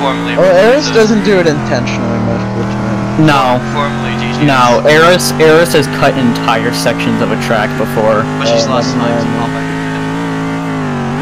Formerly. Oh, Eris so- doesn't do it intentionally most of the time. No, Formerly GG. no. Eros Eros has cut entire sections of a track before. But she's Oh, lost never times mind. all by.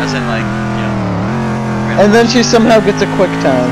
As in, like, you know. And then she somehow gets a quick time.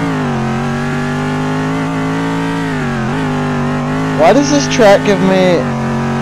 Why does this track give me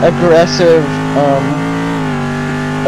aggressive, um,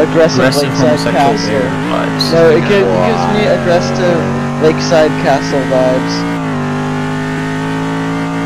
aggressive, Aggressive lakeside castle? vibes. No, it, gi- it gives me aggressive lakeside castle vibes.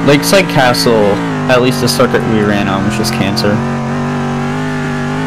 Lakeside Castle, at least the circuit we ran on was just cancer.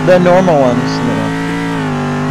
The normal ones, no.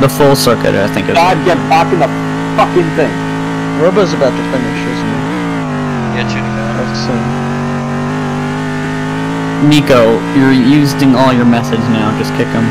The full circuit, I think, is. God, get back in the fucking thing. Robo's about to finish, isn't he? Yeah, shooting. That's soon. Nico, you're using all your methods now. Just kick him.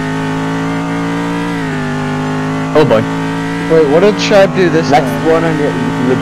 Oh boy. Wait, what did Shibe do this Next time? one, and you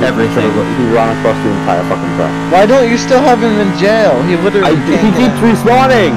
Everything. He ran across the entire fucking track. Why don't you still have him in jail? He literally I, can't he get keeps respawning.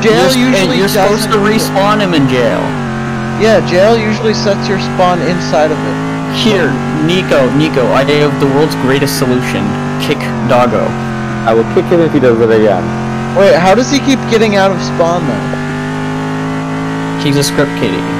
Jail You're, usually you're supposed to respawn him in jail. Yeah, jail usually sets your spawn inside of it. Here, Nico, Nico, I have the world's greatest solution. Kick Doggo. I will kick him if he does it again. Wait, how does he keep getting out of spawn though? He's a script kiddie.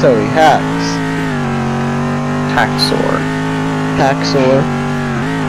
So he hacks. Hacksaw. Hacksaw.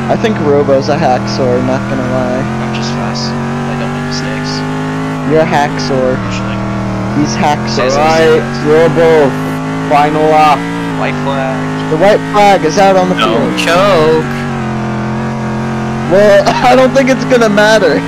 I think Robo's a hacksaw, not gonna lie. I'm just fast. I don't make mistakes. You're a hacksaw. He's hacksaw. Alright, Robo, final lap. White flag. The white flag is out on the Don't field. choke. Well, I don't think it's gonna matter.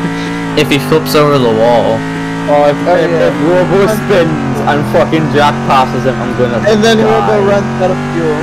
If he flips over the wall. Oh, if, Oh, if, yeah. if Robo spins and fucking Jack passes him, I'm gonna And then die. Robo runs out of fuel.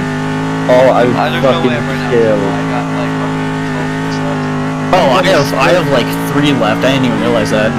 Oh, I was I fucking where right scared. I got like fucking 12. Oh, I have I have like three left. I didn't even realize that.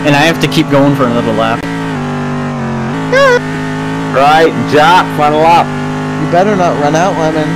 And I have to keep going for another lap. Right, Jack, final lap. You better not run out, Lemon.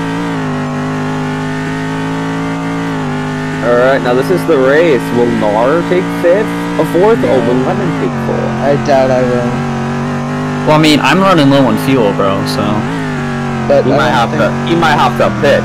Alright, now this is the race. Will Nar take fifth, or fourth, or will Lemon take fourth? I doubt I will. Well, I mean, I'm running low on fuel, bro. So But He I might have think to. He might have to pit.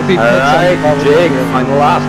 if he puts Alright, probably Jake, will. final lap.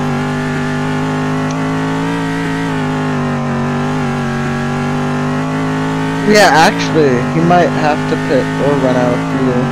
Yeah, actually, he might have to pit or run out of fuel.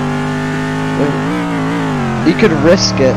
He could risk it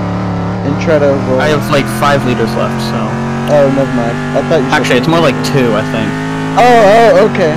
and try to roll. I have like five liters left. So Oh, never mind. I thought you. actually, it's more like two, I think. Oh, oh, okay.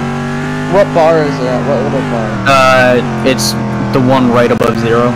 What bar is it at? What little bar? Uh, it's the one right above zero.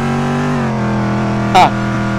Ha!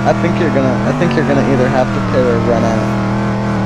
I think you're gonna. I think you're gonna either have to pit or run out.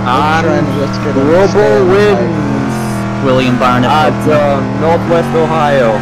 We're trying to risk it. Robo on the high. wins William Barnett. at uh, Northwest Ohio.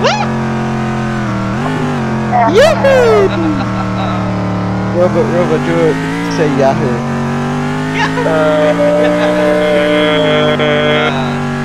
Yahoo! Robo, Robo, do it. Say Yahoo. Uh,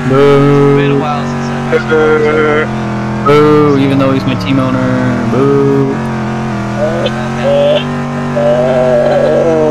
Boo. been a while since I've actually Boo. Even though he's my team owner. Boo.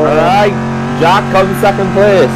Alright, Jack comes second place.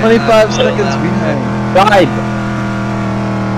25 seconds behind. Right.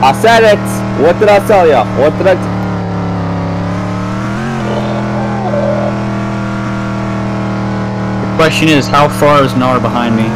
I said it. What did I tell ya? What did I? T- The question is, how far is Nar behind me?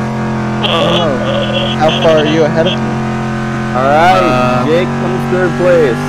Oh, how far are you ahead of me? Alright, Uh, Jake comes third place.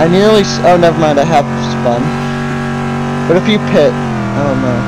I nearly. s- Oh, never mind. I have spun. But if you pit, I don't know.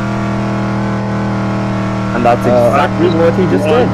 And that's Uh, exactly what he just did.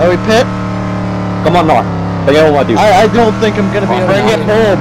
Oh, we pit? Come on, Nar. Bring it home, my dude. I, I don't think I'm gonna be able Bring it home.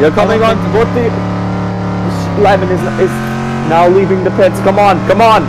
You're coming on. What the? Lemon is is now leaving the pits. Come on, come on.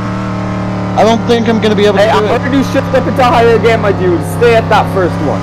I don't think I'm gonna be able to Hey, I'm do it. gonna do shift up into higher again, my dude. Stay at that first one.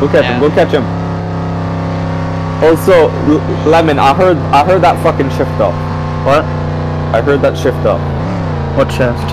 Go catch Yeah. him. Go catch him. Also, L- Lemon, I heard I heard that fucking shift up. What? I heard that shift up. What shift?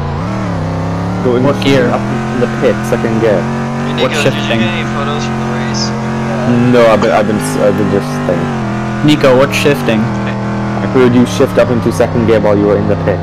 Going What gear? Up in the pit, second gear. Hey, What Nico, did you shifting? No, I've been I've been s- I've been just saying. Nico, what's shifting? I heard you shift up into second gear while you were in the pit.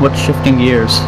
What's shifting gears?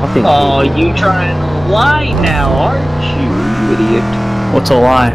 Fucking Oh, you. you trying to lie now, aren't you, you idiot? What's a lie?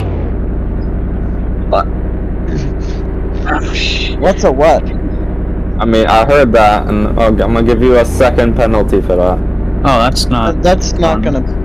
What? Oh, what's a what? I mean, I heard that, and oh, I'm gonna give you a second penalty for that. Oh, that's not. That's not fun. gonna.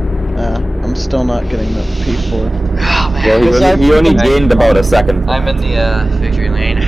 Uh, I'm still not getting the P4. oh Well, man, he Because only, he only gained about a second. I'm in the uh, victory lane.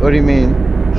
What do you mean?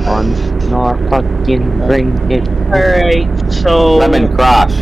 On not fucking ring it. Alright, so... lemon crash.